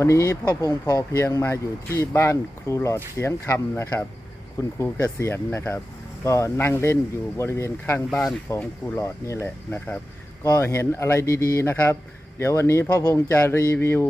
วันนี้พ่อพงพอเพียงมาอยู่ที่บ้านครูหลอดเสียงคำนะครับ คุณครูเกษียณนะครับ ก็นั่งเล่นอยู่บริเวณข้างบ้านของครูหลอดนี่แหละนะครับ ก็เห็นอะไรดีๆนะครับ เดี๋ยววันนี้พ่อพงจะรีวิว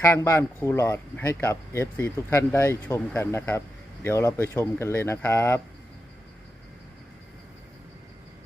ข้างบ้านครูหลอดให้กับ FC ทุกท่านได้ชมกันนะครับ เดี๋ยวเราไปชมกันเลยนะครับ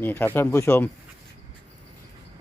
นี่ครับท่านผู้ชม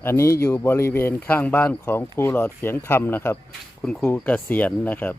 อันนี้อยู่บริเวณข้างบ้านของครูหลอดเสียงคำนะครับ คุณครูเกษียณนะครับ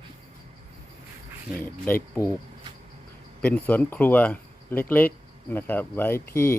นี่ได้ปลูก เป็นสวนครัวเล็กๆนะครับ ไว้ที่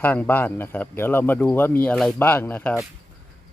ข้างบ้านนะครับ เดี๋ยวเรามาดูว่ามีอะไรบ้างนะครับ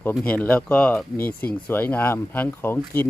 ผมเห็นแล้วก็มีสิ่งสวยงามทั้งของกิน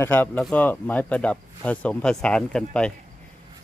นะครับ แล้วก็ไม้ประดับผสมผสานกันไป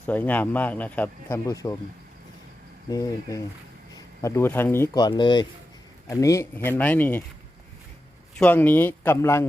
สวยงามมากนะครับท่านผู้ชมนี่นี่มาดูทางนี้ก่อนเลย อันนี้เห็นไหมนี่ ช่วงนี้กำลัง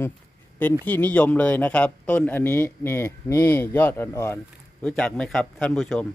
เป็นที่นิยมเลยนะครับ ต้นอันนี้นี่นี่ยอดอ่อนๆ รู้จักไหมครับท่านผู้ชม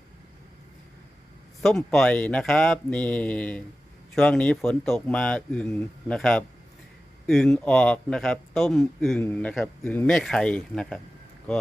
ส้มปล่อยนะครับ นี่ช่วงนี้ฝนตกมาอึ่งนะครับอึ่งออกนะครับ ต้มอึ่งนะครับอึ่งแม่ไข่นะครับ ก็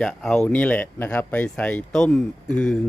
จะเอานี่แหละนะครับ ไปใส่ต้มอึ่ง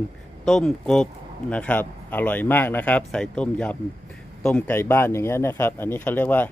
ต้มกบนะครับ อร่อยมากนะครับ ใส่ต้มยำ ต้มไก่บ้านอย่างเงี้ยนะครับ อันนี้เขาเรียกว่า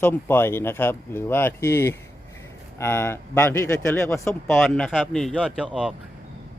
ส้มปล่อยนะครับ หรือว่าที่บางที่ก็จะเรียกว่าส้มปอนนะครับ นี่ยอดจะออก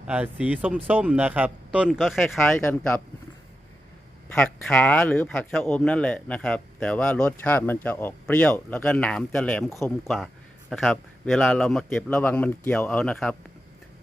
อสีส้มๆนะครับ ต้นก็คล้าย ๆกันกับผักขาหรือผักชะอมนั่นแหละนะครับ แต่ว่ารสชาติมันจะออกเปรี้ยว แล้วก็หนามจะแหลมคมกว่านะครับ เวลาเรามาเก็บระวังมันเกี่ยวเอานะครับ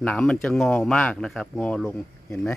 หนามมันจะงอมากนะครับ งอลงเห็นไหม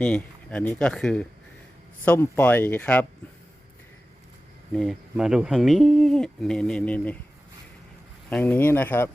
นี่อันนี้ก็คือ ส้มปล่อยครับ นี่มาดูทางนี้ นี่นี่นี่นี่ทางนี้นะครับ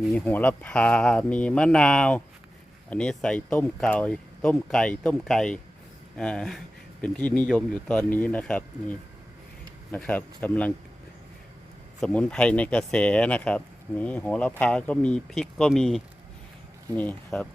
มีหัวละพา มีมะนาว อันนี้ใส่ต้มไก่ต้มไก่ต้มไก่อ่าเป็นที่นิยมอยู่ตอนนี้นะครับนี่นะครับกำลังสมุนไพรในกระแสนะครับ นี่โหระพาก็มีพริกก็มีนี่ครับ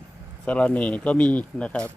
สะระเน่ก็มีนะครับ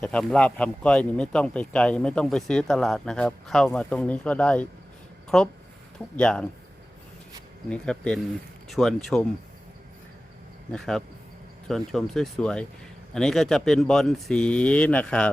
จะทำลาบทำก้อยนี่ไม่ต้องไปไกล ไม่ต้องไปซื้อตลาดนะครับ เข้ามาตรงนี้ก็ได้ครบทุกอย่าง นี่ก็เป็นชวนชมนะครับ ชวนชมสวยๆ อันนี้ก็จะเป็นบอลสีนะครับ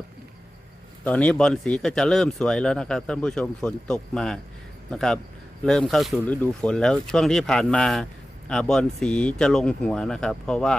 ตอนนี้บอลสีก็จะเริ่มสวยแล้วนะครับท่านผู้ชมฝนตกมานะครับ เริ่มเข้าสู่ฤดูฝนแล้วช่วงที่ผ่านมาอาบอลสีจะลงหัวนะครับ เพราะว่า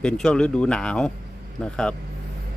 เป็นช่วงฤดูหนาวนะครับ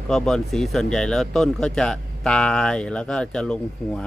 ก็บอลสีส่วนใหญ่แล้วต้นก็จะตายแล้วก็จะลงหัว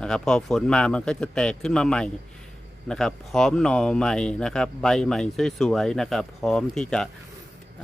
นะครับ พอฝนมามันก็จะแตกขึ้นมาใหม่นะครับ พร้อมหน่อใหม่นะครับ ใบใหม่สวยๆนะครับ พร้อมที่จะ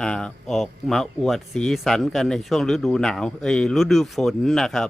อ่าออกมาอวดสีสันกันในช่วงฤดูหนาวเอ้ยฤดูฝนนะครับ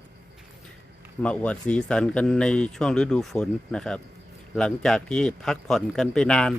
มาอวดสีสันกันในช่วงฤดูฝนนะครับ หลังจากที่พักผ่อนกันไปนาน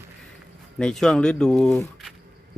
ในช่วงฤดู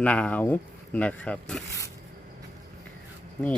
หนาวนะครับ นี่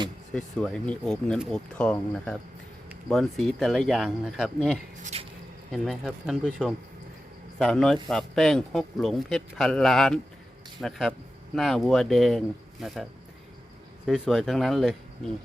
สวยๆมีโอบเงินโอบทองนะครับ บอลสีแต่ละอย่างนะครับนี่เห็นไหมครับท่านผู้ชม สาวน้อยปราบแป้งฮกหลงเพชรพันล้านนะครับ หน้าวัวแดงนะครับ สวยๆทั้งนั้นเลยนี่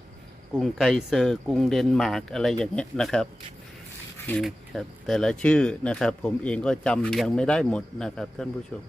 กรุงไกเซอร์กรุงเดนมาร์กอะไรอย่างเงี้ยนะครับนี่ครับแต่ละชื่อนะครับ ผมเองก็จำยังไม่ได้หมดนะครับท่านผู้ชม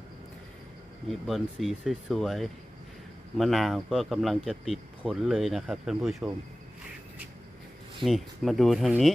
นี่บอลสีสวยๆมะนาวก็กำลังจะติด ผลเลยนะครับท่านผู้ชม นี่มาดูทางนี้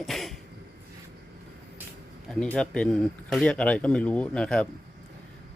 อันนี้ก็เป็นเขาเรียกอะไรก็ไม่รู้นะครับ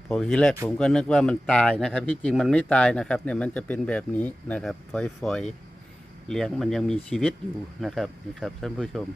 ผมทีแรกผมก็นึกว่ามันตายนะครับ ที่จริงมันไม่ตายนะครับ เนี่ยมันจะเป็นแบบนี้นะครับ ฝอยๆเลี้ยงมันยังมีชีวิตอยู่นะครับนี่ครับท่านผู้ชม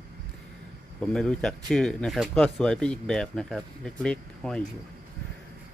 ผมไม่รู้จักชื่อนะครับ ก็สวยไปอีกแบบนะครับ เล็กๆห้อยอยู่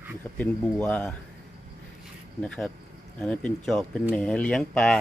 นี่ก็เป็นบัวนะครับ อันนั้นเป็นจอกเป็นแหนเลี้ยงปลา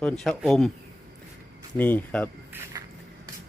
ต้นชะอม นี่ครับ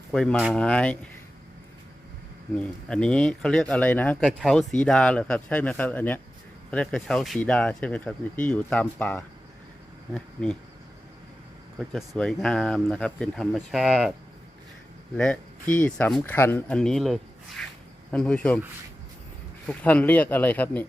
กล้วยไม้นี่อันนี้เขาเรียกอะไรนะ กระเช้าสีดาเหรอครับ ใช่ไหมครับ อันเนี้ยเขาเรียกกระเช้าสีดาใช่ไหมครับที่อยู่ตามป่านะนี่ก็จะสวยงามนะครับ เป็นธรรมชาติ และที่สำคัญอันนี้เลย ท่านผู้ชม ทุกท่านเรียกอะไรครับนี่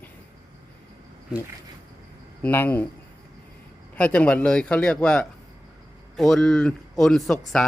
นี่ นั่ง ถ้าจังหวัดเลยเขาเรียกว่าโอนโอนศกษา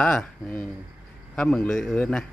ถ้าเมืองเลยเอิญนะ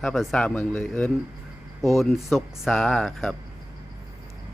ถ้าภาษาเมืองเลยเอิญโอนศกษาครับ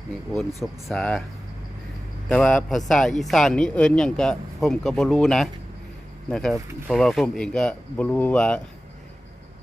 นี่โอนศกษา แต่ว่าภาษาอีสานนี้เอิญยังกะผมก็บ่รู้นะนะครับ เพราะว่าผมเองก็บรู้ว่า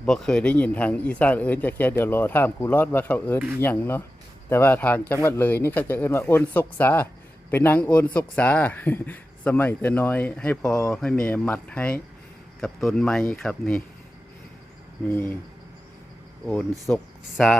บ่เคยได้ยินทางอีสานเอิญจะแค่เดี๋ยวรอถามครูรอดว่าเขาเอิญอีหยังเนาะแต่ว่าทางจังหวัดเลยนี่เขาจะเอิญว่าโอนศกษา ไปนั่งโอนศกษา สมัยแต่น้อยให้พอให้แม่มัดให้กับต้นไม้ครับนี่นี่โอนศกษา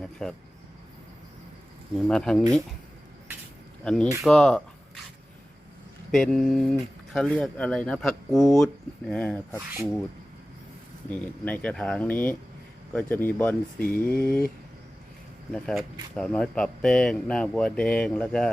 นะครับนี่มาทางนี้ อันนี้ก็เป็นเขาเรียกอะไรนะผักกูดอ่าผักกูดนี่ในกระถางนี้ก็จะมีบอลสีนะครับ สาวน้อยปรับแป้ง หน้าบัวแดงแล้วก็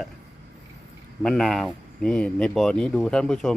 มะนาว นี่ในบ่อนี้ดูท่านผู้ชม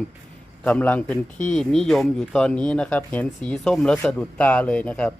กำลังเป็นที่นิยมอยู่ตอนนี้นะครับ เห็นสีส้มแล้วสะดุดตาเลยนะครับ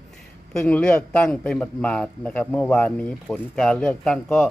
เพิ่งเลือกตั้งไปหมาดๆนะครับ เมื่อวานนี้ผลการเลือกตั้งก็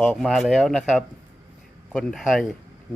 ออกมาแล้วนะครับ คนไทย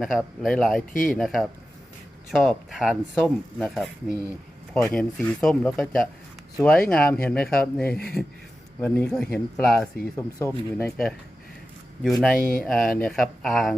นะครับหลายๆที่นะครับ ชอบทานส้มนะครับนี่พอเห็นสีส้มแล้วก็จะสวยงามเห็นไหมครับนี่วันนี้ก็เห็นปลาสีส้มๆอยู่ในกระอยู่ในอ่าเนี่ยครับอ่าง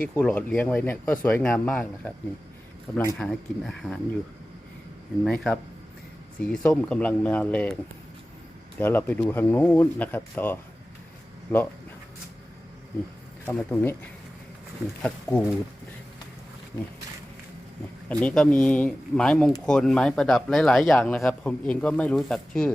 ที่ครูหลอดเลี้ยงไว้เนี่ยก็สวยงามมากนะครับ นี่กำลังหากินอาหารอยู่ เห็นไหมครับ สีส้มกำลังมาแรง เดี๋ยวเราไปดูทางนู้นนะครับ ต่อเลาะนี่เข้ามาตรงนี้นี่ผักกูดนี่นี่อันนี้ก็มีไม้มงคลไม้ประดับหลาย ๆ อย่างนะครับ ผมเองก็ไม่รู้จักชื่อ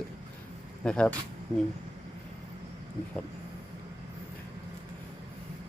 นะครับนี่นี่ครับ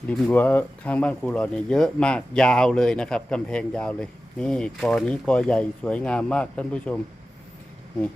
ริมรั้วข้างบ้านครูหลอดเนี่ยเยอะมากยาวเลยนะครับกำแพงยาวเลย นี่กอนี้กอใหญ่สวยงามมากท่านผู้ชมนี่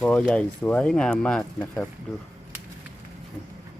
กอใหญ่สวยงามมากนะครับ ดู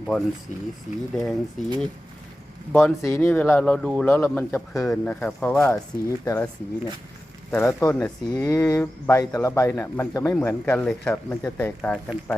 บอลสีสีแดงสี บอลสีนี่เวลาเราดูแล้วเรามันจะเพลินนะครับ เพราะว่าสีแต่ละสีเนี่ย แต่ละต้นเนี่ยสีใบแต่ละใบเนี่ยมันจะไม่เหมือนกันเลยครับ มันจะแตกต่างกันไป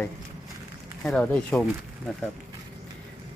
ให้เราได้ชมนะครับ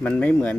มันไม่เหมือน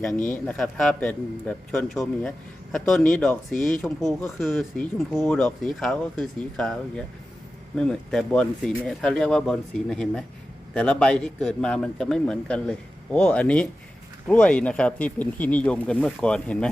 อย่างนี้นะครับ ถ้าเป็นแบบชนชมอย่างเงี้ย ถ้าต้นนี้ดอกสีชมพูก็คือสีชมพู ดอกสีขาวก็คือสีขาวอย่างเงี้ย ไม่เหมือนแต่บอลสีเนี่ยถ้าเรียกว่าบอลสีนะเห็นไหมแต่ละใบที่เกิดมามันจะไม่เหมือนกันเลย โอ้ อันนี้กล้วยนะครับที่เป็นที่นิยมกันเมื่อก่อนเห็นไหม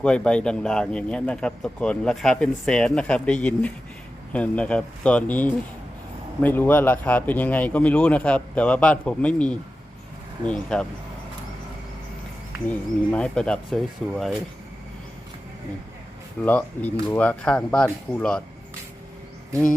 กล้วยใบด่างๆ อย่างเงี้ยนะครับตะกอนราคาเป็นแสนนะครับได้ยินนะครับ ตอนนี้ไม่รู้ว่าราคาเป็นยังไงก็ไม่รู้นะครับ แต่ว่าบ้านผมไม่มี นี่ครับ นี่มีไม้ประดับสวยๆนี่เลาะริมรั้วข้างบ้านผู้หลอด นี่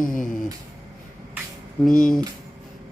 มี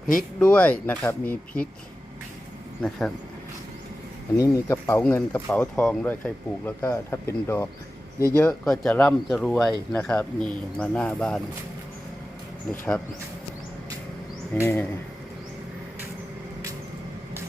พริกด้วยนะครับ มีพริกนะครับ อันนี้มีกระเป๋าเงินกระเป๋าทองด้วยใครปลูกแล้วก็ถ้าเป็นดอก เยอะๆก็จะร่ำจะรวยนะครับ นี่มาหน้าบ้านนะครับนี่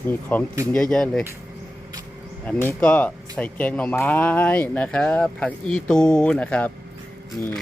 มีของกินเยอะแยะเลย อันนี้ก็ใส่แกงหน่อไม้นะครับผักอีตูนะครับนี่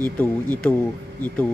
อีตูอีตูอีตู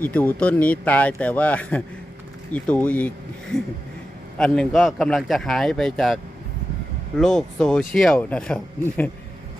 อีตูต้นนี้ตายแต่ว่าอีตูอีก อันหนึ่งก็กำลังจะหายไปจากโลกโซเชียลนะครับ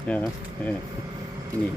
เนอะเออนี่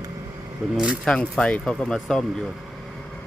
ตรงนู้นช่างไฟเขาก็มาซ่อมอยู่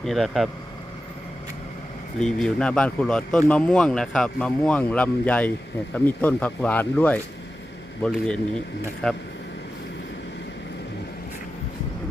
นี่แหละครับ รีวิวหน้าบ้านครูหลอดต้นมะม่วงนะครับมะม่วงลำไยเนี่ยก็มีต้นผักหวานด้วยบริเวณนี้นะครับ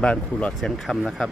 บ้านครูหลอดเสียงคำนะครับ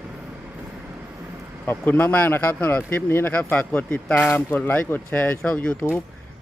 ขอบคุณมาก ๆ นะครับสำหรับคลิปนี้นะครับ ฝากกดติดตามกดไลค์ กดแชร์ช่อง YouTube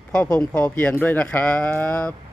พ่อพงพอเพียงด้วยนะครับ